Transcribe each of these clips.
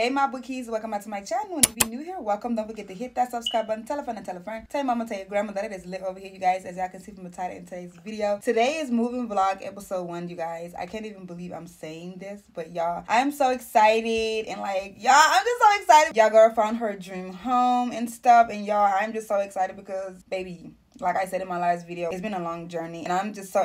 Hey my bookies, welcome back to my channel. And if you're new here, welcome. Don't forget to hit that subscribe button, tell a friend and tell a friend. Tell your mama, tell your grandma that it is lit over here, you guys, as y'all can see from the title in today's video. Today is moving vlog episode one, you guys. I can't even believe I'm saying this, but y'all, I'm so excited and like y'all, I'm just so excited. Y'all girl found her dream home and stuff, and y'all, I'm just so excited because baby, like I said in my last video, it's been a long journey and I'm just so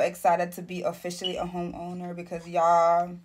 excited to be officially a homeowner because y'all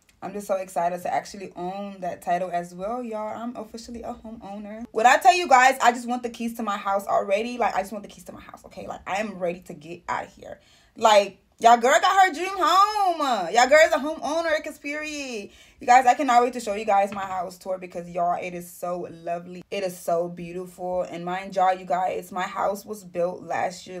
I'm just so excited to actually own that title as well, y'all. I'm officially a homeowner. When I tell you guys, I just want the keys to my house already. Like, I just want the keys to my house, okay? Like, I am ready to get out of here. Like, y'all girl got her dream home. Y'all girl is a homeowner, cause period. You guys, I cannot wait to show you guys my house tour because y'all, it is so lovely. It is so beautiful. And mind y'all, you guys, my house was built last year,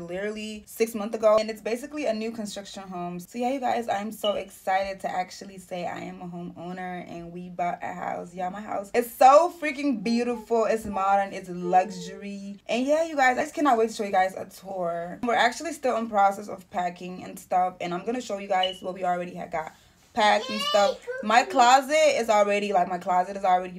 literally six months ago. And it's basically a new construction home. So yeah, you guys, I'm so excited to actually say I am a homeowner and we bought a house. Yeah, my house is so freaking beautiful. It's modern, it's luxury. And yeah, you guys, I just cannot wait to show you guys a tour. We're actually still in process of packing and stuff. And I'm going to show you guys what we already had got packed and stuff. My closet is already like my closet is already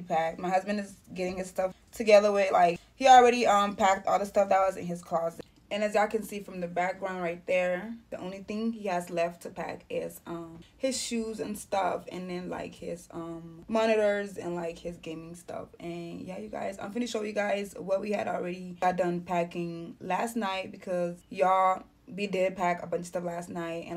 packed. My husband is getting his stuff together with like he already um packed all the stuff that was in his closet. And as y'all can see from the background right there, the only thing he has left to pack is um his shoes and stuff and then like his um monitors and like his gaming stuff. And yeah, you guys, I'm finna show you guys what we had already got done packing last night because y'all we did pack a bunch of stuff last night and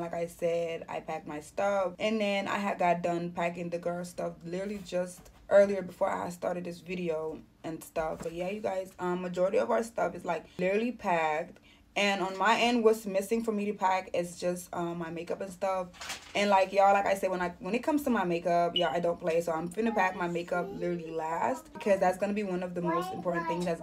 like i said i packed my stuff and then i had got done packing the girl stuff literally just earlier before i started this video and stuff. But yeah you guys um majority of our stuff is like literally packed and on my end what's missing for me to pack is just um my makeup and stuff. And like y'all like i said when i when it comes to my makeup y'all i don't play so i'm finna pack my makeup literally last because that's gonna be one of the most important things that's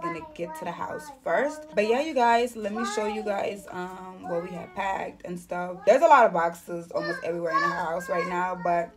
gonna get to the house first. But yeah you guys let me show you guys um what we had packed and stuff. There's a lot of boxes almost everywhere in the house right now but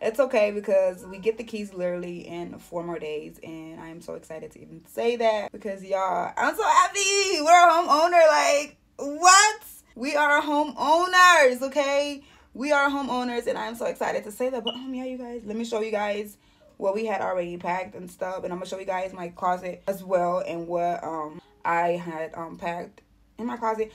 it's okay because we get the keys literally in four more days and i'm so excited to even say that because y'all i'm so happy! We're a homeowner like what? We are homeowners okay? We are homeowners and i'm so excited to say that but um yeah you guys let me show you guys what we had already packed and stuff and i'm gonna show you guys my closet as well and what um i had um packed in my closet.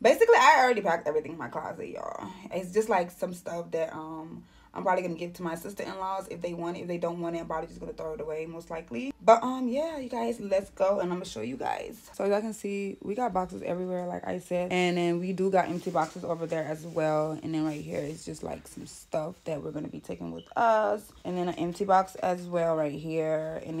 Basically i already packed everything in my closet y'all. It's just like some stuff that um I'm probably gonna give to my sister-in-laws if they want it. If they don't want it, I'm probably just gonna throw it away most likely. But um yeah, you guys, let's go and I'm gonna show you guys. So as y'all can see, we got boxes everywhere, like I said. And then we do got empty boxes over there as well. And then right here is just like some stuff that we're gonna be taking with us. And then an empty box as well right here. And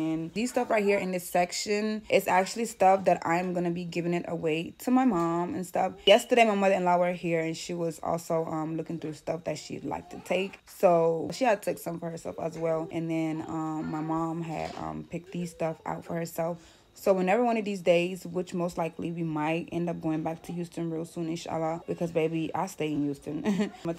then these stuff right here in this section is actually stuff that I'm gonna be giving it away to my mom and stuff. Yesterday my mother-in-law were here and she was also um looking through stuff that she'd like to take. So so she had took some for herself as well. And then um, my mom had um, picked these stuff out for herself. So whenever one of these days, which most likely we might end up going back to Houston real soon, inshallah, because baby, I stay in Houston. I'm gonna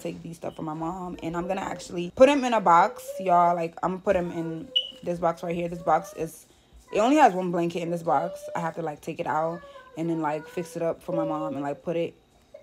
take these stuff for my mom and I'm gonna actually put them in a box, y'all. Like I'm gonna put them in this box right here. This box is, it only has one blanket in this box. I have to like take it out and then like fix it up for my mom and like put it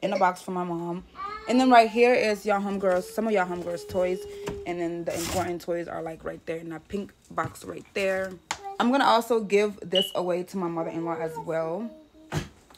in a box for my mom. And then right here is y'all homegirls, some of y'all homegirls toys. And then the important toys are like right there in that pink box right there. I'm going to also give this away to my mother-in-law as well.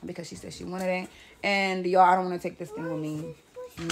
Because she said she wanted it. And y'all, I don't want to take this thing with me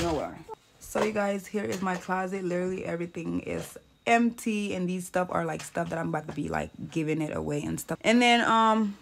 nowhere. So you guys, here is my closet. Literally everything is empty. And these stuff are like stuff that I'm about to be like giving it away and stuff. And then um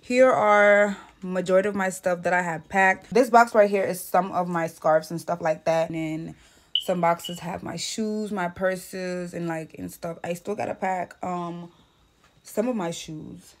here are majority of my stuff that I have packed. This box right here is some of my scarves and stuff like that. And then some boxes have my shoes, my purses, and like and stuff. I still gotta pack um some of my shoes.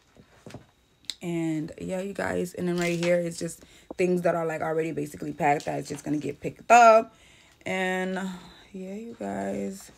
And yeah, you guys. And then right here is just things that are like already basically packed that's just gonna get picked up. And yeah, you guys.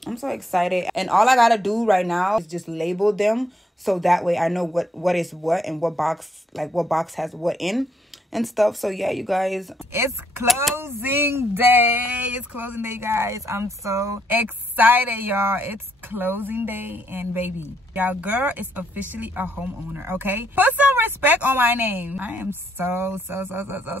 I'm so excited. And all I gotta do right now is just label them so that way I know what what is what and what box like what box has what in. And stuff. So yeah, you guys, it's closing day. It's closing day, guys. I'm so excited, y'all. It's closing day and baby, y'all girl is officially a homeowner, okay? Put some respect on my name. I am so, so, so, so, so,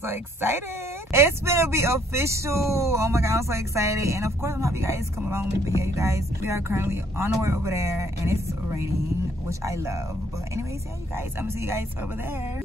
so excited. It's gonna be official. Oh my God, I'm so excited. And of course, I'm happy you guys come along with me. But yeah, you guys, we are currently on the way over there and it's raining, which I love. But anyways, yeah, you guys, I'm gonna see you guys over there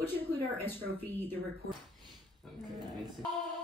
which include our escrow fee, the record. Okay.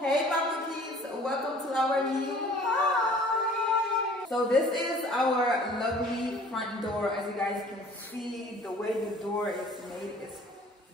Hey, Papa Keys, welcome to our new home. So this is our lovely front door. As you guys can see, the way the door is made is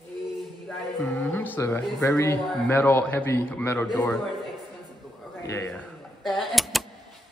made. You guys. Mm -hmm. So very door, metal, heavy metal this door. door is expensive door. Okay. Yeah, yeah. That.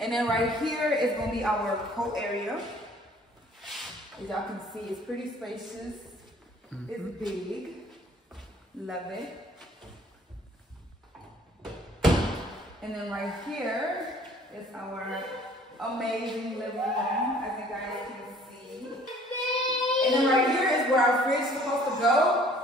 And then right here is gonna be our coat area. As y'all can see, it's pretty spacious. Mm -hmm. It's big. Love it. And then right here is our amazing living room, as you guys can see. And then right here is where our fridge is supposed to go,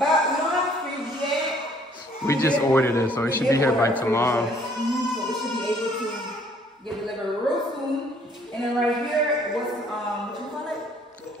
but we don't have a fridge yet. We, we just did, ordered it, so it should be here by tomorrow. Mm -hmm, so we should be able to get delivered real soon. And then right here, what's um, what you call it?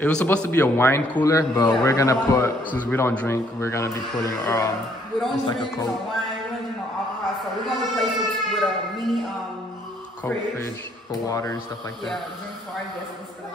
It was supposed to be a wine cooler, but yeah, we're gonna put since we don't drink, we're gonna be putting um we don't like a coke. No wine, we don't drink no alcohol, so we're gonna replace it with a mini um coke fridge, fridge for water and stuff like yeah, that. Yeah, drink for our guests and stuff.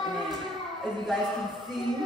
And as you guys can see,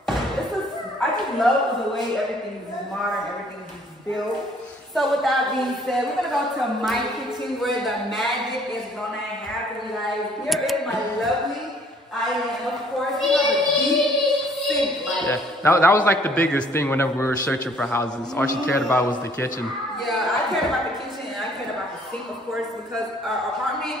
this is I just love the way everything is modern, everything is built. So with that being said, we're gonna go to my kitchen where the magic is gonna happen, guys. Here is my lovely island, of course. We have a deep sink. Like, yeah, that, that was like the biggest thing whenever we were searching for houses. All she cared about was the kitchen. Yeah, I cared about the kitchen and I cared about the sink, of course, because our apartment,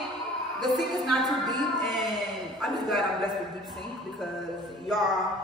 the sink is not too deep, and I'm just glad I'm blessed with deep sink because y'all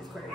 is crazy.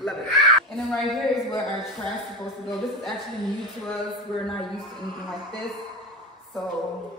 Love it. And then right here is where our trash is supposed to go. This is actually new to us. We're not used to anything like this. So,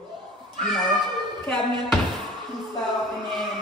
you know, cabinets and stuff. And then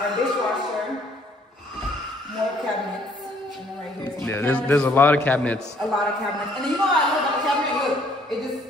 our dishwasher, more cabinets. Right here. Yeah, cabinets. there's there's a lot of cabinets. A lot of cabinets. And then you know what I love about the cabinet? Look, it just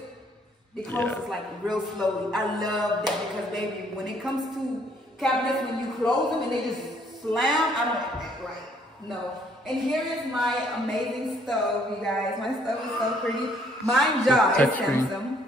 it closes yeah. like real slowly. I love that because baby, when it comes to cabinets, when you close them and they just slam, I don't like that. Right? No. And here is my amazing stove, you guys. My stove is so pretty. My job is Samsung.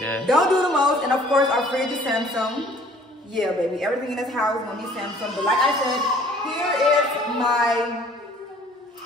Yeah. Don't do the most. And of course, our fridge is Samsung. Yeah, baby. Everything in this house will be Samsung. But like I said, here is my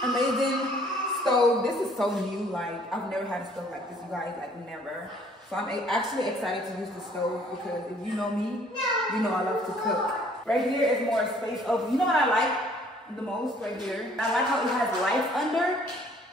amazing stove. This is so new. Like, I've never had a stove like this, you guys. Like, never. So I'm actually excited to use the stove because if you know me, you know I love to cook. Right here is more space of, you know what I like? the most right here. I like how it has lights under.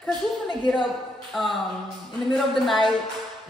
Cause who's gonna get up um, in the middle of the night,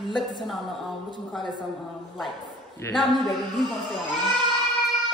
look to turn on the um, what call it, some um, lights. Yeah. Not me, baby. You gonna stay on.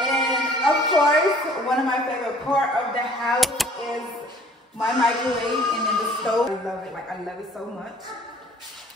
And of course, one of my favorite part of the house is my microwave and then the stove. I love it. Like I love it so much.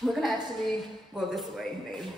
We're gonna actually go this way, babe.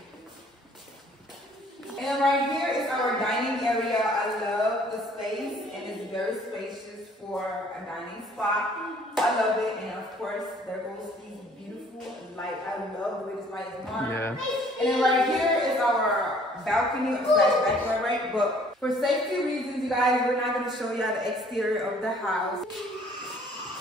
And right here is our dining area. I love the space and it's very spacious for a dining spot. I love it. And of course, there goes these beautiful light. I love the way this light is on. Yeah. And then right here is our balcony slash backyard, right? But for safety reasons, you guys, we're not going to show you the exterior of the house.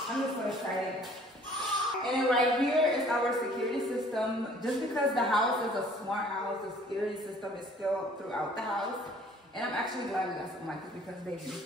I'm just so excited. And then right here is our security system. Just because the house is a smart house, the security system is still throughout the house. And I'm actually glad we got something like this because baby,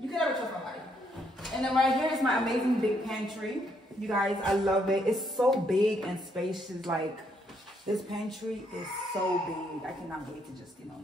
you can never trust nobody. And then right here is my amazing big pantry. You guys, I love it. It's so big and spacious. Like this pantry is so big. I cannot wait to just, you know,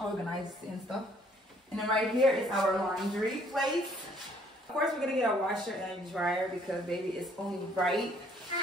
organize and stuff. And then right here is our laundry place. Of course, we're gonna get a washer and a dryer because baby, it's only right.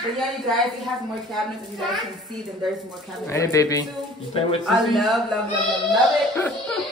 But yeah, you guys, it has more cabinets. As you guys can see, then there's more cabinets. Hey, baby. You playing with I love, love, love, love, love it.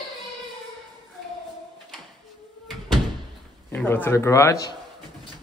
You go to the garage?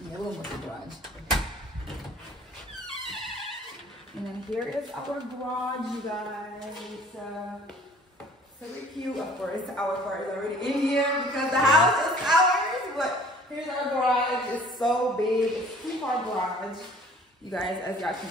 Yeah, we'll go to the garage. And then here is our garage, you guys. Uh, so very cute. Of course, our car is already in here because the house is ours. But Here's our garage. It's so big. It's two car garage. You guys, as y'all can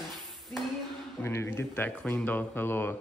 see. We need to get that cleaned though, a little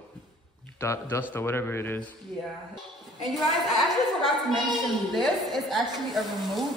dust or whatever it is. Yeah. And you guys, I actually forgot to mention this is actually a remove.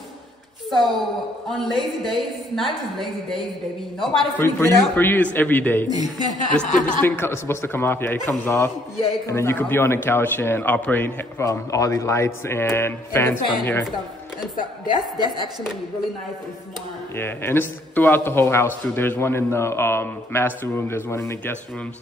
So on lazy days, not just lazy days, baby. Nobody's For, gonna for you, up. for you, it's every day. this this thing is supposed to come off. Yeah, it comes off. Yeah, it And then comes you could be on the couch and operate um, all the lights and And fans fan from here. And stuff, and stuff. That's that's actually really nice and smart. Yeah, and it's throughout the whole house too. There's one in the um, master room. There's one in the guest rooms.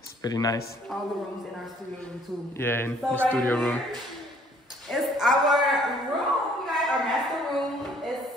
It's pretty nice. All the rooms in our studio room too. Yeah, in So the right studio room. It's our room, you guys. Our master room. It's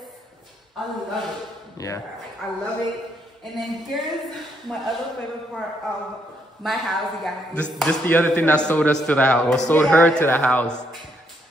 I love it. Yeah. Like, I love it. And then here's my other favorite part of my house, you guys. This this the other thing that sold us to the house, or sold her to the house.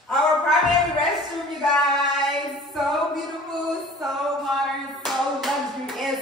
Our primary restroom, you guys. So beautiful, so modern, so luxurious.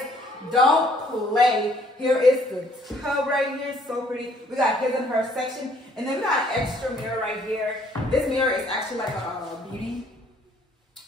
Don't play. Here is the tub right here, so pretty. We got his and her section, and then we got an extra mirror right here. This mirror is actually like a, uh beauty,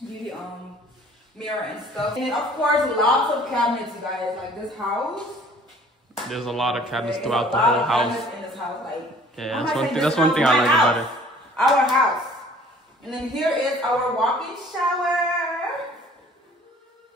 beauty um mirror and stuff. And of course, lots of cabinets, you guys. Like this house. There's a lot of cabinets throughout the whole house. in this house. Like, Yeah, that's one thing- that's one thing I like about it. Our house. And then here is our walk-in shower.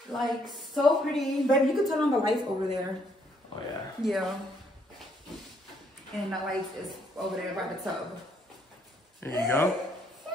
Like so pretty. Baby, you can turn on the lights over there. Oh yeah. Yeah. And the lights is over there by the tub. There you go.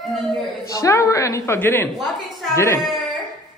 And then here is Shower, Anifa, get in. walk-in shower. Get in.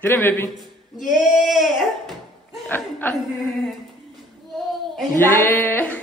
Get in, baby. Yeah. and you guys,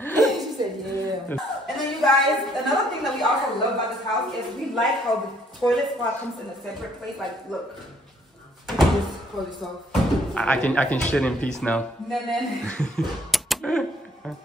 Yeah. she said, yeah. And then you guys, another thing that we also love about this house is we like how the toilet spot comes in a separate place. Like, look, you can just close yourself. I, I can I can shit in peace now. And then,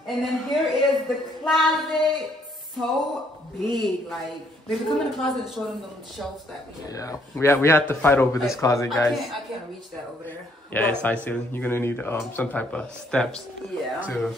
and then here is the closet. So big, like, baby, come in the closet and show them the shelves that we have. Yeah. We had we had to fight over this closet, I guys. can't, I can't reach that over there. Yeah, But- it's isolated. You're gonna need um some type of steps Yeah. to.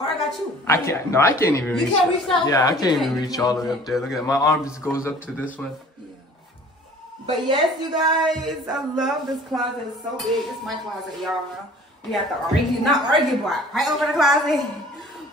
Or I got you. I can't. No, I can't even You reach. can't reach that Yeah, I can't even can't, you reach can't, all you the way up there. Look at that. My arm just goes up to this one. Yeah. But yes, you guys, I love this closet. It's so big. It's my closet, y'all. We have to argue, not argue, but right over the closet.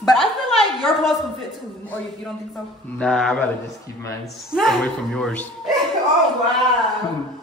But I feel like your clothes can fit too, or you, you don't think so? Nah, I'd rather just keep mine away from yours. oh wow.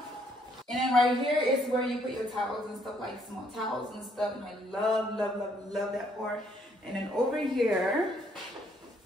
And then right here is where you put your towels and stuff like small towels and stuff. And I love, love, love, love that part. And then over here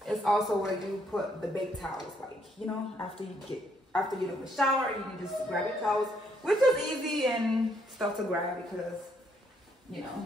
is also where you put the big towels. Like, you know, after you get after you do the shower, you can just grab your towels, which is easy and stuff to grab because, you know.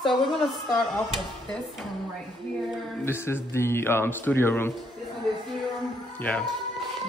So we're gonna start off with this one right here. This is the um, studio room. This one is here. Yeah.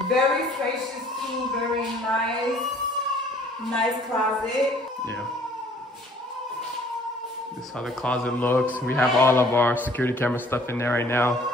Very spacious too, very nice. Nice closet. Yeah. This is how the closet looks. We have all of our security camera stuff in there right now.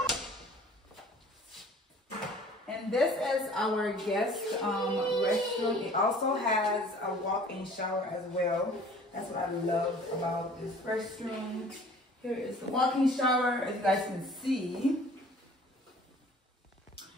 And this is our guest um, restroom. It also has a walk-in shower as well. That's what I love about this restroom. Here is the walk-in shower, as you guys can see.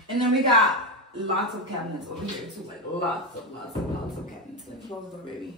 And then we got lots of cabinets over here too, like lots of lots of lots of cabinets. Me close the baby.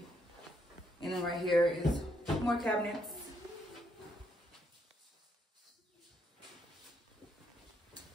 And then right here is more cabinets.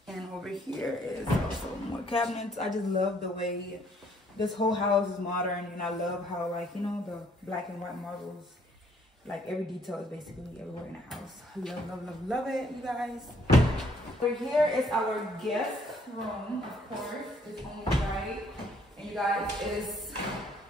And over here is also more cabinets. I just love the way this whole house is modern and I love how like, you know, the black and white marbles, like every detail is basically everywhere in the house. Love, love, love, love it, you guys. Over here is our guest room, of course. It's only right. And you guys, it is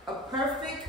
a perfect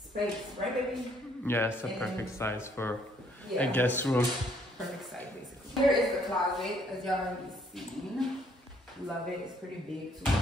space, right baby? Yeah, it's a And- perfect size for Yeah. a guest room. perfect size basically. Here is the closet, as y'all already seen. Love it, it's pretty big too.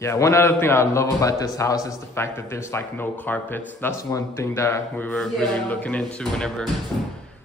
Yeah, one other thing I love about this house is the fact that there's like no carpets. That's one thing that we were really looking into whenever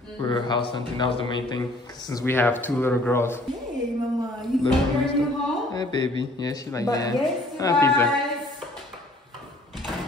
we were house hunting. That was the main thing since we have two little girls. Hey mama, you Look like at your this new stuff. home? Hey baby, yeah, she like But that. yes, you Ah, pizza. guys.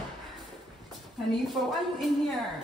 Hanifa, why you in here?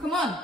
Come on.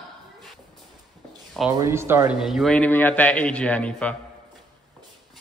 Already starting it. You ain't even at that age yet, Anifa.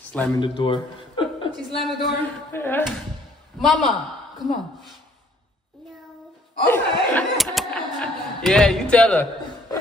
Slamming the door. She She the door? Yeah. Mama, come on. No. Okay. Yeah, you tell her. but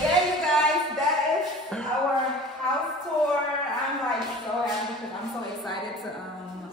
yeah, you guys, that is our house tour. I'm like so happy because I'm so excited to um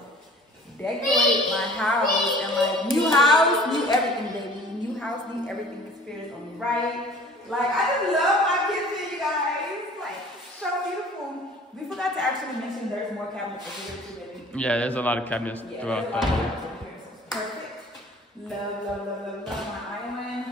decorate my house and like new house, new everything, baby. New house, new everything experience on the right. Like I just love my kitchen, you guys. Like so beautiful. We forgot to actually mention there's more cabinets over here too, baby. Yeah, there's a lot of cabinets Yeah, throughout the whole. of cabinets over here, so it's perfect. Love, love, love, love, love my island.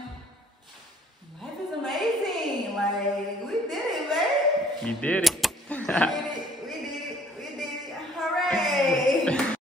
Life is amazing. Like we did it, babe. You did it. We did